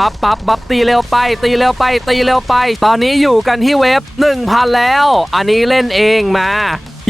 ปั๊บปั๊บปั๊บตีเร็วไป ตีเร็วไป ตีเร็วไป ตอนนี้อยู่กันที่เว็บ 1,000 แล้ว อันนี้เล่นเองมา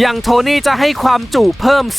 อย่างโทนี่จะให้ความจุเพิ่ม 19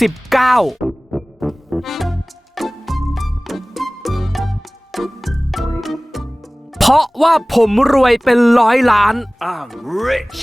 เพราะว่าผมรวยเป็นร้อยล้าน I'm rich.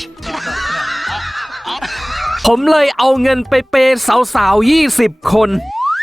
ผมเลยเอาเงินไปเปย์สาวๆ 20 คน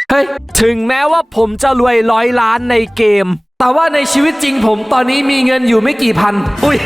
เฮ้ย ถึงแม้ว่าผมจะรวยร้อยล้านในเกม แต่ว่าในชีวิตจริงผมตอนนี้มีเงินอยู่ไม่กี่พัน อุ้ย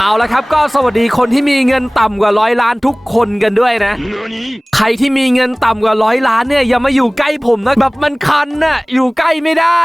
เอาละครับก็สวัสดีคนที่มีเงินต่ำกว่าร้อยล้านทุกคนกันด้วยนะ Nani? ใครที่มีเงินต่ำกว่าร้อยล้านเนี่ยอย่ามาอยู่ใกล้ผมนะแบบมันคันน่ะอยู่ใกล้ไม่ได้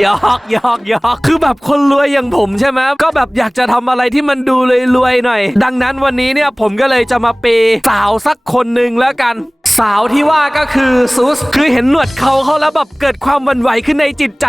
หยอกหยอกหยอกคือแบบคนรวยอย่างผมใช่ไหมก็แบบอยากจะทำอะไรที่มันดูรวยๆหน่อย ดังนั้นวันนี้เนี่ยผมก็เลยจะมาเปย์สาวสักคนหนึ่งแล้วกัน สาวที่ว่าก็คือซูสคือเห็นหนวดเขาเขาแล้วแบบเกิดความวั่นไหวขึ้นในจิตใจ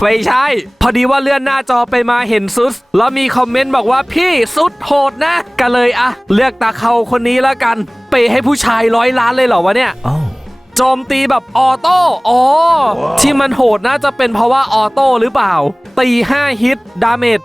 ไม่ใช่ พอดีว่าเลื่อนหน้าจอไปมาเห็นซุสแล้วมีคอมเมนต์บอกว่าพี่ซุดโหดนะก็เลยอะเลือกตาเขาคนนี้แล้วกัน เปให้ผู้ชายร้อยล้านเลยเหรอวะเนี่ย Oh. โจมตีแบบออโต้อ๋อ ที่มันโหดน่าจะเป็นเพราะว่าออโต้หรือเปล่า ตี 5 ฮิต ดาเมจ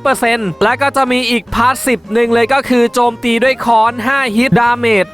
100%แล้วก็จะมีอีกพาสสิบหนึ่งเลยก็คือโจมตีด้วยคอน 5 ฮิต ดาเมจ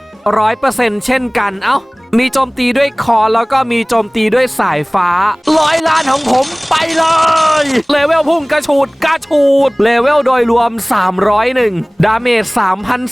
100%เช่นกัน เอ้า มีโจมตีด้วยคอนแล้วก็มีโจมตีด้วยสายฟ้าร้อยล้านของผมไปเลย เลเวลพุ่งกระชูดกระชูด เลเวลโดยรวม 301 ดาเมจ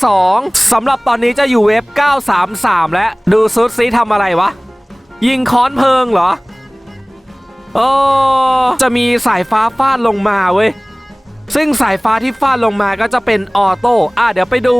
3,002สำหรับตอนนี้จะอยู่เว็บ933 และดูซุดซีทำอะไรวะ ยิงค้อนเพลิงเหรอโอ้จะมีสายฟ้าฟาดลงมาเว้ย ซึ่งสายฟ้าที่ฟาดลงมาก็จะเป็นออโต้อะเดี๋ยวไปดู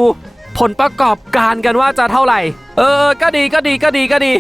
ผลประกอบการกันว่าจะเท่าไหร่ เออ ก็ดีก็ดีก็ดีก็ดี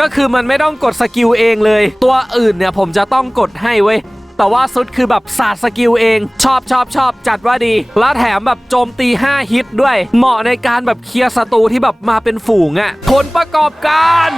ก็คือมันไม่ต้องกดสกิลเองเลย ตัวอื่นเนี่ยผมจะต้องกดให้เว้ยแต่ว่าสุดคือแบบศาสตร์สกิลเอง ชอบชอบชอบจัดว่าดี และแถมแบบโจมตี 5 ฮิตด้วย เหมาะในการแบบเคลียร์ศัตรูที่แบบมาเป็นฝูงอะ่ะผลประกอบการ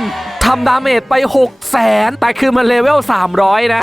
ทำดาเมจไป 6 0แสนแต่คือมันเลเวล 300 นะ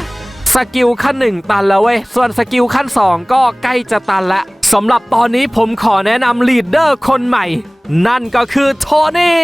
สกิลขั้น 1 ตันแล้วเว้ย ส่วนสกิลขั้น 2 ก็ใกล้จะตันละ สำหรับตอนนี้ผมขอแนะนำลีดเดอร์คนใหม่ นั่นก็คือโทนี่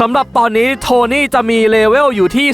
สำหรับตอนนี้โทนี่จะมีเลเวลอยู่ที่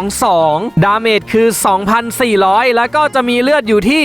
222 ดาเมจคือ 2,400 แล้วก็จะมีเลือดอยู่ที่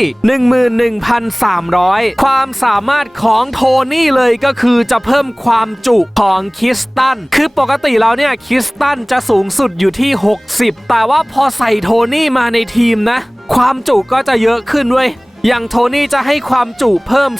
11,300 ความสามารถของโทนี่เลยก็คือจะเพิ่มความจุของคิสตัน คือปกติแล้วเนี่ยคิสตันจะสูงสุดอยู่ที่ 60 แต่ว่าพอใส่โทนี่มาในทีมนะ ความจุก็จะเยอะขึ้นเว้ย อย่างโทนี่จะให้ความจุเพิ่ม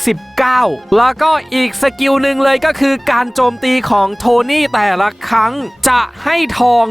19 แล้วก็อีกสกิลหนึ่งเลยก็คือการโจมตีของโทนี่แต่ละครั้ง จะให้ทอง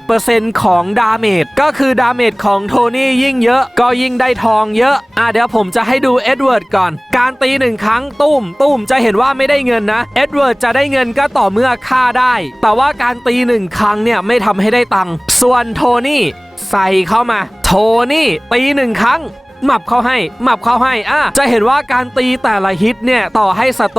20%ของดาเมจก็คือดาเมจของโทนี่ยิ่งเยอะก็ยิ่งได้ทองเยอะ อะเดี๋ยวผมจะให้ดูเอ็ดเวิร์ดก่อน การตีหนึ่งครั้งตุ้มตุ้มจะเห็นว่าไม่ได้เงินนะเอ็ดเวิร์ดจะได้เงินก็ต่อเมื่อฆ่าได้ แต่ว่าการตีหนึ่งครั้งเนี่ยไม่ทำให้ได้ตังค์ส่วนโทนี่ใส่เข้ามา โทนี่ตีหนึ่งครั้ง หมับเขาให้ หมับเขาให้อะจะเห็นว่าการตีแต่ละฮิตเนี่ยต่อให้ศัต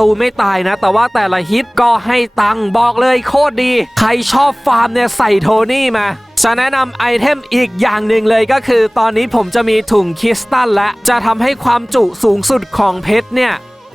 รูไม่ตายนะ แต่ว่าแต่ละฮิตก็ให้ตังบอกเลยโคตรดี ใครชอบฟาร์มเนี่ยใส่โทนี่มาจะแนะนำไอเทมอีกอย่างหนึ่งเลยก็คือ ตอนนี้ผมจะมีถุงคริสตัลและจะทำให้ความจุสูงสุดของเพชรเนี่ย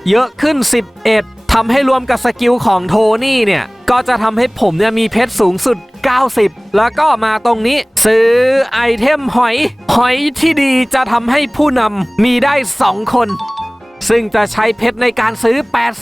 เยอะขึ้น 11 ทำให้รวมกับสกิลของโทนี่เนี่ย ก็จะทำให้ผมเนี่ยมีเพชรสูงสุด 90 แล้วก็มาตรงนี้ ซื้อไอเทมหอย หอยที่ดีจะทำให้ผู้นำมีได้ 2 คน ซึ่งจะใช้เพชรในการซื้อ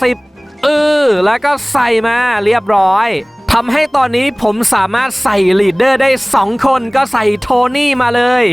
80 เออ แล้วก็ใส่มาเรียบร้อยทำให้ตอนนี้ผมสามารถใส่ลีดเดอร์ได้ 2 คนก็ใส่โทนี่มาเลย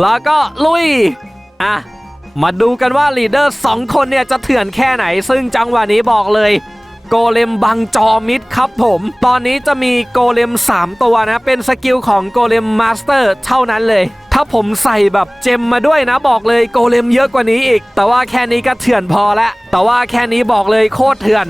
แล้วก็ลุย อะ มาดูกันว่าลีดเดอร์2คนเนี่ยจะเถื่อนแค่ไหน ซึ่งจังหวะนี้บอกเลยโกเลมบังจอมิดครับผม ตอนนี้จะมีโกเลม 3 ตัวนะ เป็นสกิลของโกเลมมาสเตอร์เท่านั้นเลย ถ้าผมใส่แบบเจมมาด้วยนะบอกเลยโกเลมเยอะกว่านี้อีก แต่ว่าแค่นี้ก็เถื่อนพอแล้ว แต่ว่าแค่นี้บอกเลยโคตรเถื่อน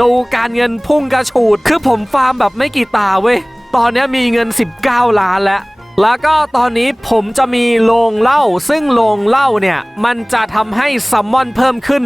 ดูการเงินพุ่งกระฉูด คือผมฟาร์มแบบไม่กี่ตาเว้ย ตอนนี้มีเงิน 19 ล้านแล้ว แล้วก็ตอนนี้ผมจะมีโรงเหล้าซึ่งโรงเหล้าเนี่ย มันจะทำให้ซัมมอนเพิ่มขึ้น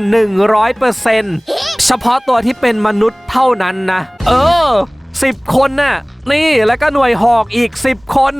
100%เฉพาะตัวที่เป็นมนุษย์เท่านั้นนะ เออ 10 คนน่ะ นี่แล้วก็หน่วยหอกอีก 10 คน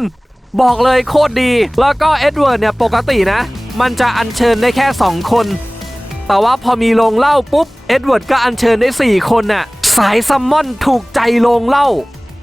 บอกเลยโคตรดี แล้วก็เอ็ดเวิร์ดเนี่ยปกตินะ มันจะอัญเชิญได้แค่ 2 คน แต่ว่าพอมีโรงเหล้าปุ๊บเอ็ดเวิร์ดก็อัญเชิญได้ 4 คนน่ะ สายซัมมอนถูกใจโรงเหล้า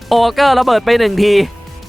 โอเกอร์ระเบิดไปหนึ่งที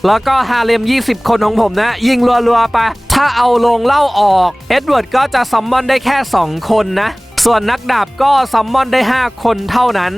แล้วก็ฮาเลม 20 คนของผมนะ ยิงรัวๆ ไป ถ้าเอาลงเหล่าออก เอ็ดเวิร์ดก็จะซัมมอนได้แค่ 2 คนนะ ส่วนนักดาบก็ซัมมอนได้ 5 คนเท่านั้น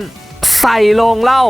ใส่ลงเหล่า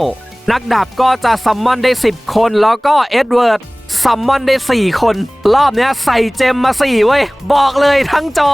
นักดาบก็จะซัมมอนได้ 10 คน แล้วก็เอ็ดเวิร์ดซัมมอนได้ 4 คน รอบนี้ใส่เจมมา4เว้ย บอกเลยทั้งจอ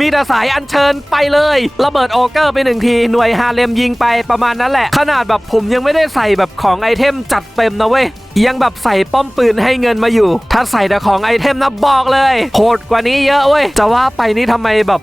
มีแต่สายอัญเชิญไปเลย ระเบิดโอเกอร์ไปหนึ่งที หน่วยฮาเลมยิงไปประมาณนั้นแหละ ขนาดแบบผมยังไม่ได้ใส่แบบของไอเทมจัดเต็มนะเว้ย ยังแบบใส่ป้อมปืนให้เงินมาอยู่ ถ้าใส่แต่ของไอเทมนะบอกเลยโหดกว่านี้เยอะเว้ย จะว่าไปนี่ทำไมแบบ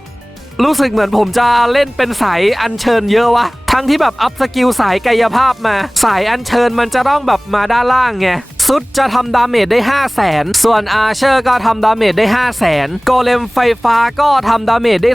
รู้สึกเหมือนผมจะเล่นเป็นสายอัญเชิญเยอะวะ ทั้งที่แบบอัพสกิลสายกายภาพมา สายอัญเชิญมันจะต้องแบบมาด้านล่างไงซุดจะทำดาเมจได้ 5 0 0แสนส่วนอาเชอร์ก็ทำดาเมจได้ 5 0 0แสนโกเลมไฟฟ้าก็ทำดาเมจได้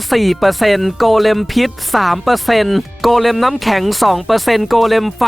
4%โกเลมพิษ 3%โกเลมน้ำแข็ง 2%โกเลมไฟ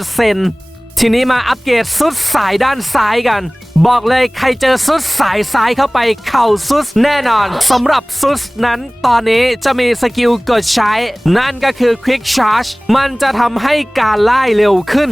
2% ทีนี้มาอัปเกรดซุดสายด้านซ้ายกัน บอกเลยใครเจอซุดสายซ้ายเข้าไปเข่าซุดแน่นอนสำหรับซุดนั้นตอนนี้จะมีสกิลกดใช้ นั่นก็คือ Quick Charge มันจะทำให้การไล่เร็วขึ้น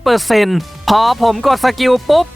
200%พอผมกดสกิลปุ๊บ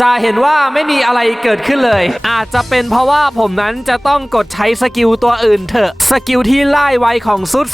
จะเห็นว่าไม่มีอะไรเกิดขึ้นเลย อาจจะเป็นเพราะว่าผมนั้นจะต้องกดใช้สกิลตัวอื่นเถอะ สกิลที่ไล่ไวของซุด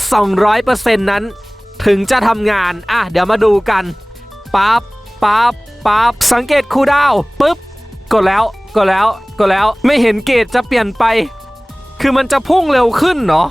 200%นั้น ถึงจะทำงาน อะ เดี๋ยวมาดูกันปั๊บปั๊บปั๊บสังเกตคูดาวปุ๊บกดแล้วกดแล้วกดแล้วไม่เห็นเกจจะเปลี่ยนไป คือมันจะพุ่งเร็วขึ้นเนาะ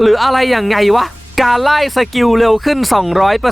หรืออะไรอย่างไงวะ การไล่สกิลเร็วขึ้น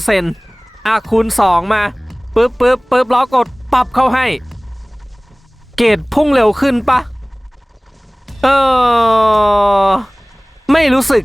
200%อะคูณ 2 มาปึ๊บปึ๊บปึ๊บล้วกดปรับเข้าให้ เกรดพุ่งเร็วขึ้นปะเออไม่รู้สึก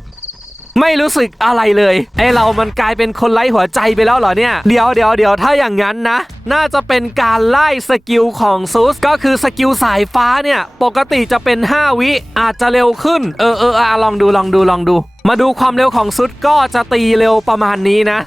ไม่รู้สึกอะไรเลยไอเรามันกลายเป็นคนไร้หัวใจไปแล้วเหรอเนี่ยเดี๋ยวเดี๋ยวเดี๋ยวถ้าอย่างนั้นนะ น่าจะเป็นการไล่สกิลของซูสก็คือสกิลสายฟ้าเนี่ย ปกติจะเป็น 5 วิอาจจะเร็วขึ้น เออเอออะลองดูลองดูลองดู มาดูความเร็วของซุดก็จะตีเร็วประมาณนี้นะ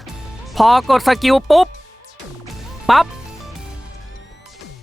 พอกดสกิลปุ๊บปั๊บ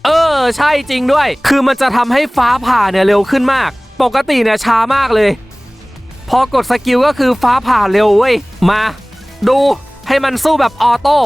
เออ ใช่จริงด้วย คือมันจะทำให้ฟ้าผ่าเนี่ยเร็วขึ้นมาก ปกติเนี่ยช้ามากเลย พอกดสกิลก็คือฟ้าผ่าเร็วเว้ย มา ดูให้มันสู้แบบออโต้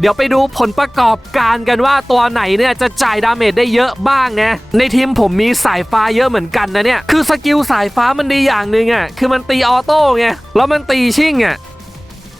เดี๋ยวไปดูผลประกอบการกันว่าตัวไหนเนี่ยจะจ่ายดาเมจได้เยอะบ้างนะ ในทีมผมมีสายฟ้าเยอะเหมือนกันนะเนี่ย คือสกิลสายฟ้ามันดีอย่างหนึ่งอะ่ะ คือมันตีออโต้ไง แล้วมันตีชิ่งอะ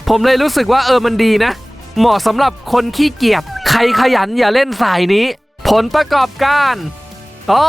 ผมเลยรู้สึกว่าเออมันดีนะ เหมาะสำหรับคนขี้เกียจ ใครขยันอย่าเล่นสายนี้ ผลประกอบการ อ๋อ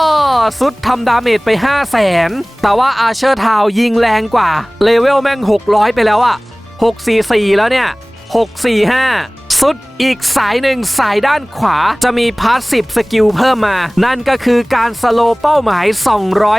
ซุดทำดาเมจไป 5 0 0แสนแต่ว่าอาเชอร์ทาวยิงแรงกว่า เลเวลแม่ง 600 ไปแล้วอะ644 แล้วเนี่ย 645 สุดอีกสายหนึ่งสายด้านขวาจะมีพาสซีฟสกิลเพิ่มมา นั่นก็คือการสโลเป้าหมาย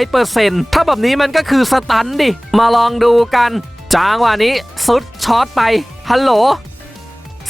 200%ถ้าแบบนี้มันก็คือสตันดิ มาลองดูกันจางว่านี้สุดช็อตไป ฮัลโหล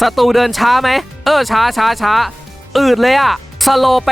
ศัตรูเดินช้าไหม เออช้าช้าช้าอืดเลยอะ สโลไป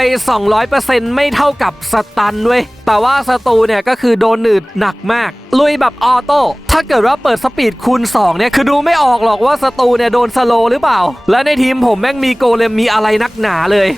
200%ไม่เท่ากับสตันเว้ยแต่ว่าสตูเนี่ยก็คือโดนหนืดหนักมาก ลุยแบบออโต้ถ้าเกิดว่าเปิดสปีดคูณ2เนี่ยคือดูไม่ออกหรอกว่าสตูเนี่ยโดนสโลหรือเปล่า และในทีมผมแม่งมีโกเลมมีอะไรนักหนาเลย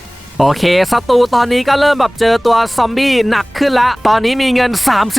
โอเคศัตรูตอนนี้ก็เริ่มแบบเจอตัวซอมบี้หนักขึ้นละ ตอนนี้มีเงิน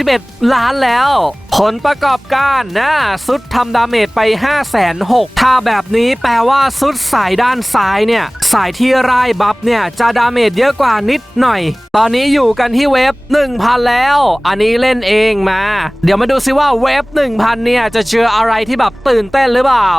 31 ล้านแล้ว ผลประกอบการนะซุดทำดาเมจไป 5 6 0 0 0ถ้าแบบนี้แปลว่าซุดสายด้านซ้ายเนี่ย สายที่ร่ายบัฟเนี่ย จะดาเมจเยอะกว่านิดหน่อย ตอนนี้อยู่กันที่เวฟ1,000 แล้ว อันนี้เล่นเองมา เดี๋ยวมาดูซิว่าเวฟ1,000 เนี่ย จะเจออะไรที่แบบตื่นเต้นหรือเปล่า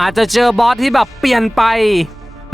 อาจจะเจอบอสที่แบบเปลี่ยนไป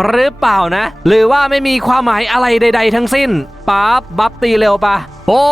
หรือเปล่านะ หรือว่าไม่มีความหมายอะไรใด ๆ ทั้งสิ้นปั๊บบัฟตีเร็วปะโอ้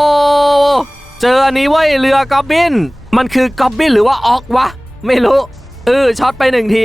เจออันนี้เว้ยเรือกอบบิน มันคือกอบบินหรือว่าออกวะ ไม่รู้เออช็อตไปหนึ่งที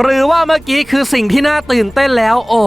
หรือว่าเมื่อกี้คือสิ่งที่น่าตื่นเต้นแล้ว โอ้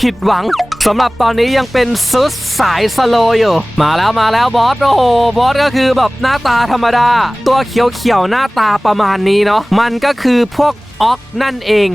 ผิดหวังสำหรับตอนนี้ยังเป็นซุดสายสโลอยู่ มาแล้วมาแล้วบอสโอ้โหบอสก็คือแบบหน้าตาธรรมดา ตัวเขียวๆหน้าตาประมาณนี้เนาะมันก็คือพวกออกนั่นเอง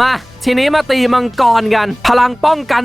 มา ทีนี้มาตีมังกรกัน พลังป้องกัน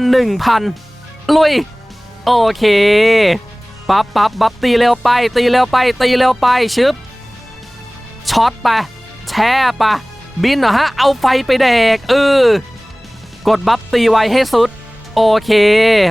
1,000 ลุย โอเคปั๊บปั๊บปับตีเร็วไป ตีเร็วไป ตีเร็วไปชึบช็อตไป แช่ไปบินเหรอฮะ เอาไฟไปแดกเออกดบัฟตีไวให้สุด โอเค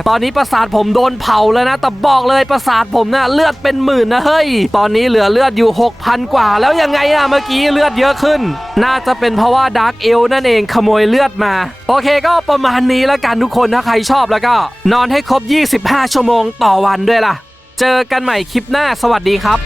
ตอนนี้ประสาทผมโดนเผาแล้วนะ แต่บอกเลยประสาทผมนะ่ะเลือดเป็นหมื่นนะเฮ้ย ตอนนี้เหลือเลือดอยู่ 6,000 กว่า แล้วยังไงอะเมื่อกี้เลือดเยอะขึ้น น่าจะเป็นเพราะว่าดาร์กเอลนั่นเองขโมยเลือดมา โอเคก็ประมาณนี้แล้วกันทุกคนถ้าใครชอบแล้วก็ นอนให้ครบ 25 ชั่วโมงต่อวันด้วยล่ะ เจอกันใหม่คลิปหน้าสวัสดีครับ